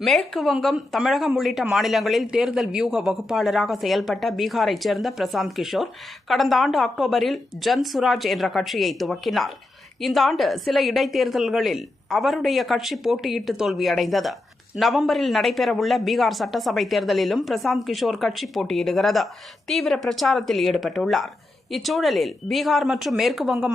மேற்கு வங்கம் தமிழகம் உள்ளிட்ட மாநிலங்களில் தேர்தல் வியூக வகுப்பாளராக செயல்பட்ட பீகாரைச் சேர்ந்த பிரசாந்த் கிஷோர் கடந்த ஆண்டு அக்டோபரில் ஜன் சுராஜ் என்ற கட்சியை துவக்கினார். இந்த ஆண்டு சில இடைத்தேர்தல்களில் அவருடைய கட்சி போட்டியிட்டு தோல்வியடைந்தது. நவம்பரில் நடைபெறவுள்ள பீகார் சட்டசபை தேர்தலிலும் பிரசாந்த் கிஷோர் கட்சி போட்டியிடுகிறது. தீவிர பிரச்சாரத்தில் ஈடுபட்டுள்ளார். இச்சூழலில் பீகார் மற்றும் மேற்கு வங்கம்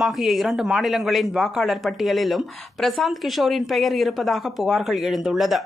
ஆகிய இரண்டு மாநிலங்களின் வாக்காளர் பட்டியலிலும் பிரசாந்த் கிஷோரின் பெயர் இருப்பதாக புகார்கள் எழுந்துள்ளது.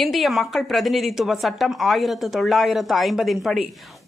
இந்திய மக்கள் பிரதிநிதித்துவ சட்டம் ஆயிரத்து தொள்ளாயிரத்து ஐம்பதின் படி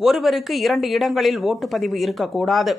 ஒருவருக்கு இரண்டு இடங்களில் ஓட்டுப்பதிவு இருக்கக்கூடாது.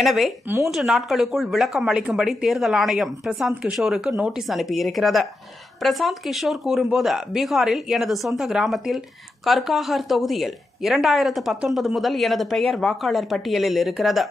எனவே மூன்று நாட்களுக்குள் விளக்கம் அளிக்கும்படி தேர்தல் ஆணையம் பிரசாந்த் கிஷோருக்கு நோட்டீஸ் அனுப்பியிருக்கிறது. பிரசாந்த் கிஷோர் கூறும்போது பீகாரில் எனது சொந்த கிராமத்தில் கர்காகர் தொகுதியில் இரண்டாயிரத்து பத்தொன்பது முதல் எனது பெயர் வாக்காளர் பட்டியலில் இருக்கிறது.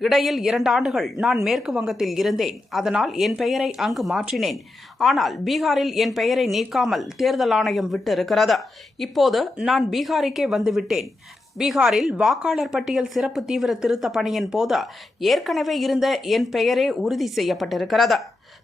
இடையில் இரண்டு ஆண்டுகள் நான் மேற்கு வங்கத்தில் இருந்தேன். அதனால் என் பெயரை அங்கு மாற்றினேன். ஆனால் பீகாரில் என் பெயரை நீக்காமல் தேர்தல் ஆணையம் விட்டு இருக்கிறது இப்போது நான் பீகாருக்கே வந்துவிட்டேன். பீகாரில் வாக்காளர் பட்டியல் சிறப்பு தீவிர திருத்த பணியின் போது ஏற்கனவே இருந்த என் பெயரே உறுதி செய்யப்பட்டிருக்கிறது.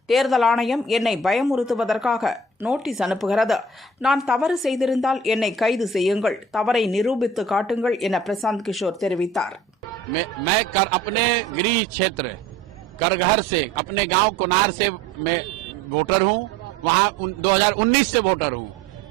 தேர்தல் ஆணையம் என்னை பயமுறுத்துவதற்காக நோட்டீஸ் அனுப்புகிறது நான் தவறு செய்திருந்தால் என்னை கைது செய்யுங்கள் தவறை நிரூபித்து காட்டுங்கள் என பிரசாந்த் கிஷோர் தெரிவித்தார் मैं, मैं कर, अपने गृह क्षेत्र करघर से अपने गांव कुनार से मैं वोटर हूं वहां उन- 2019 से वोटर हूं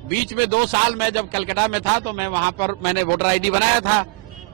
बीच में दो साल मैं जब कलकत्ता में था तो मैं वहां पर मैंने वोटर आईडी बनाया था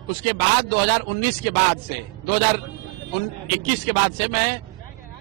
उसके बाद 2019 के बाद से 2021 के बाद से मैं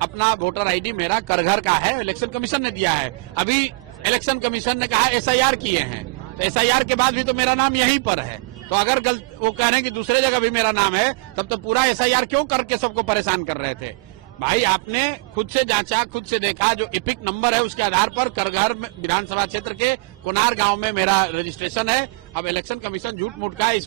अपना वोटर आईडी मेरा करघर का है इलेक्शन कमीशन ने दिया है अभी इलेक्शन कमीशन ने कहा एसआईआर किए हैं तो एसआईआर के बाद भी तो मेरा नाम यहीं पर है तो अगर गलत वो कह रहे हैं कि दूसरे जगह भी मेरा नाम है तब तो पूरा एसआईआर क्यों करके सबको परेशान कर रहे थे भाई आपने खुद से जांचा खुद से देखा जो इपिक नंबर है उसके आधार पर करघर में विधानसभा क्षेत्र के कुनार गांव में मेरा रजिस्ट्रेशन है अब इलेक्शन कमीशन झूठ मूठ का है, इस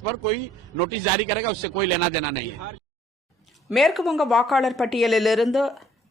पर कोई नोटिस जारी करेगा उससे कोई लेना देना नहीं है மேற்கு வங்க வாக்காளர் பட்டியலிலிருந்து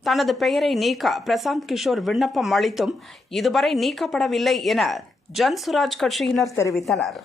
தனது பெயரை நீக்க பிரசாந்த் கிஷோர் விண்ணப்பம் அளித்தும் இதுவரை நீக்கப்படவில்லை என ஜன் சுராஜ் கட்சியினர் தெரிவித்தனர்.